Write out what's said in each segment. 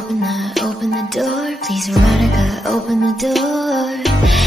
open the, open the door Please Veronica. open the door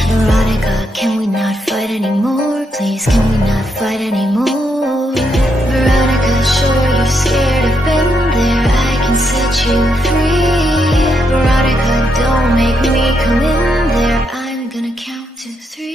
Veronica. can we not fight anymore? Please, can we not fight anymore? Veronica, sure you're scared, I've been there I can set you free Veronica, don't make me come in there I'm gonna count to three